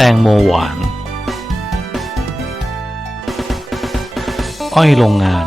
แตงโมหวาน อ้อยโรงงาน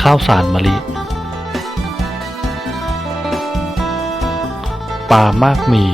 ข้าวสารมะลิ ปลามากมี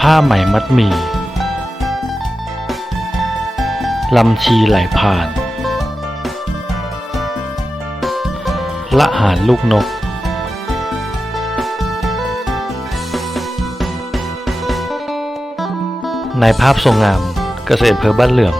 ผ้าไหมมัดมี ลำชีไหลผ่าน ละหารลูกนก ในภาพทรงงาม เกษตรเภอบ้านเหลื่อม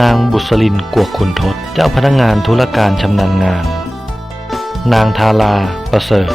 นางบุษลินกวกขุนทศ เจ้าพนักงานธุรการชำนาญงาน นางทาราประเสริฐ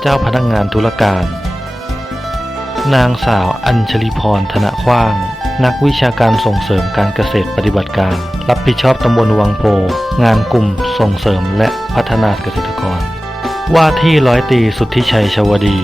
เจ้าพนักงานธุรการ นางสาวอัญชลีพรธนขว้าง นักวิชาการส่งเสริมการเกษตรปฏิบัติการ รับผิดชอบตำบลวังโพ งานกลุ่มส่งเสริมและพัฒนาเกษตรกร ว่าที่ร้อยตีสุทธิชัยชวดี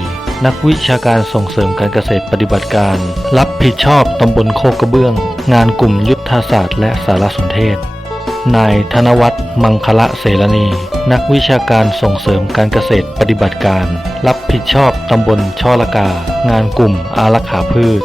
นักวิชาการส่งเสริมการเกษตรปฏิบัติการ รับผิดชอบตำบลโคกกระเบื้อง งานกลุ่มยุทธศาสตร์และสารสนเทศ นายธนวัฒน์มังคละเสรณี นักวิชาการส่งเสริมการเกษตรปฏิบัติการ รับผิดชอบตำบลช่อละกา งานกลุ่มอารักขาพืช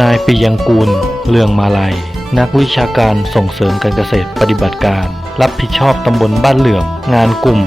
นายปิยังกูลเลืองมาลัย นักวิชาการส่งเสริมการเกษตรปฏิบัติการ รับผิดชอบตำบลบ้านเหลื่อมงานกลุ่ม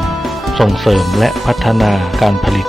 ส่งเสริมและพัฒนาการผลิต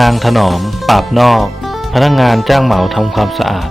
นางถนอมปราบนอก พนักงานจ้างเหมาทำความสะอาด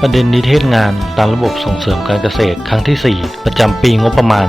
ประเด็นนิเทศงานตามระบบส่งเสริมการเกษตรครั้งที่ 4 ประจำปีงบประมาณ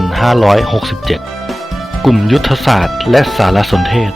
2567 กลุ่มยุทธศาสตร์ และสารสนเทศ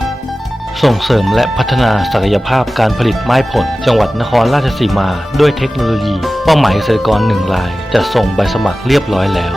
ส่งเสริมและพัฒนาศักยภาพการผลิตไม้ผล จังหวัดนครราชสีมา ด้วยเทคโนโลยี เป้าหมายเกษตรกรหนึ่งรายจะส่งใบสมัครเรียบร้อยแล้ว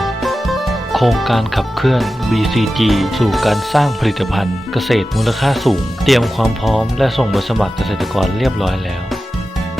โครงการขับเคลื่อน BCG สู่การสร้างผลิตภัณฑ์ เกษตรมูลค่าสูง เตรียมความพร้อมและส่งใบสมัครเกษตรกรเรียบร้อยแล้ว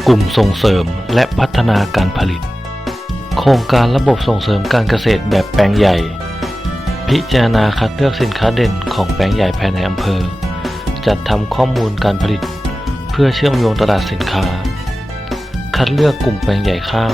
กลุ่มส่งเสริมและพัฒนาการผลิต โครงการระบบส่งเสริมการเกษตรแบบแปลงใหญ่ พิจารณาคัดเลือกสินค้าเด่นของแปลงใหญ่ภายในอำเภอ จัดทำข้อมูลการผลิต เพื่อเชื่อมโยงตลาดสินค้า คัดเลือกกลุ่มแปลงใหญ่ข้าว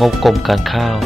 งบกรมการข้าว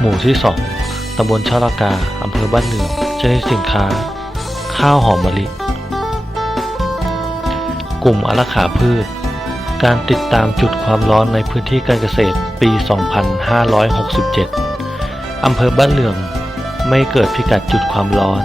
หมู่ที่2 ตำบลชาลากา อำเภอบ้านเหนือชนิดสินค้า ข้าวหอมมะลิ กลุ่มอารักขาพืช การติดตามจุดความร้อนในพื้นที่การเกษตรปี 2567 อำเภอบ้านเหลื่อมไม่เกิดพิกัดจุดความร้อน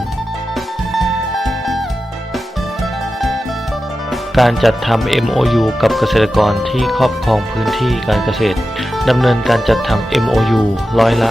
การจัดทำ MOU กับเกษตรกรที่ครอบครองพื้นที่การเกษตรดำเนินการจัดทำ MOU ร้อยละ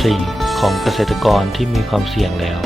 31.4 ของเกษตรกรที่มีความเสี่ยงแล้ว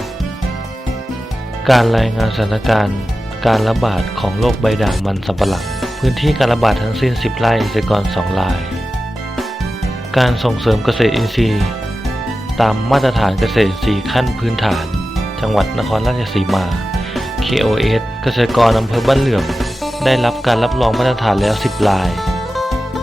การรายงานสถานการณ์การระบาดของโรคใบด่างมันสำปะหลัง พื้นที่การระบาดทั้งสิ้น 10 ไร่เกษตรกร 2 ราย การส่งเสริมเกษตรอินทรีย์ ตามมาตรฐานเกษตรอินทรีย์ขั้นพื้นฐาน จังหวัดนครราชสีมา KOS เกษตรกรอำเภอบ้านเหลื่อม ได้รับการรับรองมาตรฐานแล้ว 10 ราย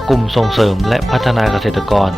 กลุ่มส่งเสริมและพัฒนาเกษตรกร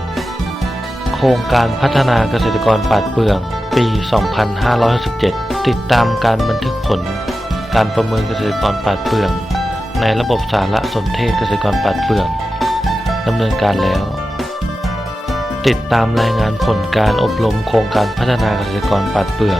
โครงการพัฒนาเกษตรกรปาดเปลือง ปี 2567 ติดตามการบันทึกผล การประเมินเกษตรกรปาดเปลือง ในระบบสารสนเทศเกษตรกรปาดเปลืองดำเนินการแล้ว ติดตามรายงานผลการอบรมโครงการพัฒนาเกษตรกรปาดเปลือง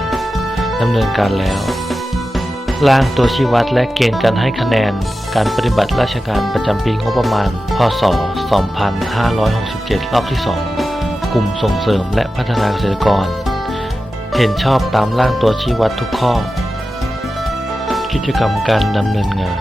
ดำเนินการแล้วร่างตัวชี้วัดและเกณฑ์การให้คะแนน การปฏิบัติราชการประจำปีงบประมาณ พศ 2567 รอบที่ 2 ลุ่มส่งเสริมและพัฒนาเกษตรกร เห็นชอบตามร่างตัวชี้วัดทุกข้อ กิจกรรมการดำเนินงาน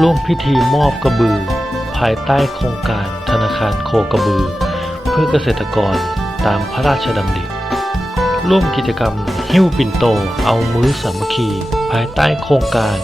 ร่วมพิธีมอบกระบือ ภายใต้โครงการธนาคารโคกระบือ เพื่อเกษตรกรตามพระราชดำริร่วมกิจกรรมหิ้วปิ่นโตเอามื้อสามัคคี ภายใต้โครงการ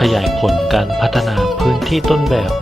ขยายผลการพัฒนาพื้นที่ต้นแบบ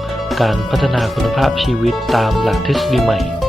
การพัฒนาคุณภาพชีวิตตามหลักทฤษฎีใหม่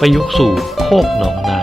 ประยุกต์สู่โคกหนองนา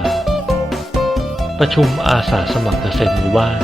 ประชุมอาสาสมัครเกษตรหมู่บ้าน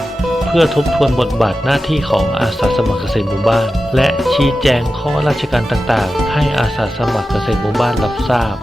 เพื่อทบทวนบทบาทหน้าที่ของอาสาสมัครเกษตรหมู่บ้าน และชี้แจงข้อราชการต่างๆ ให้อาสาสมัครเกษตรหมู่บ้านรับทราบ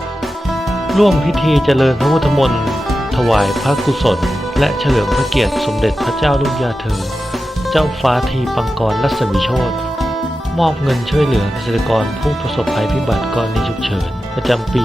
ร่วมพิธีเจริญพระพุทธมนต์ถวายพระกุศล และเฉลิมพระเกียรติสมเด็จพระเจ้าลูกยาเธอ เจ้าฟ้าทีปังกรรัศมีโชต มอบเงินช่วยเหลือเกษตรกรผู้ประสบภัยพิบัติกรณีฉุกเฉิน ประจำปี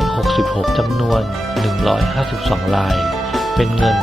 2566 จำนวน 152 ราย เป็นเงิน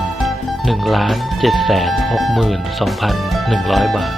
1,762,100 บาท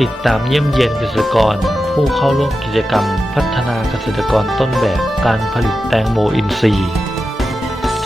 ติดตามเยี่ยมเยียนเกษตรกรผู้เข้าร่วมกิจกรรม พัฒนาเกษตรกรต้นแบบการผลิตแตงโมอินทรีย์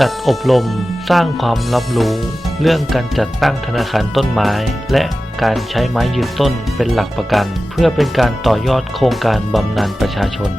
จัดอบรมสร้างความรับรู้ เรื่องการจัดตั้งธนาคารต้นไม้ และการใช้ไม้ยืนต้นเป็นหลักประกัน เพื่อเป็นการต่อยอดโครงการบำนาญประชาชน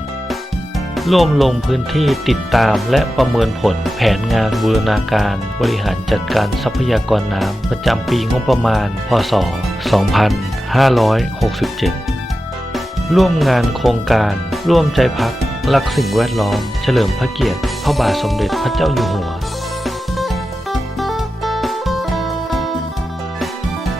ร่วมลงพื้นที่ติดตามและประเมินผลแผนงานบูรณาการบริหารจัดการทรัพยากรน้ำประจำปีงบประมาณ พศ 2567 ร่วมงานโครงการร่วมใจพัก รักสิ่งแวดล้อม เฉลิมพระเกียรติ พระบาทสมเด็จพระเจ้าอยู่หัว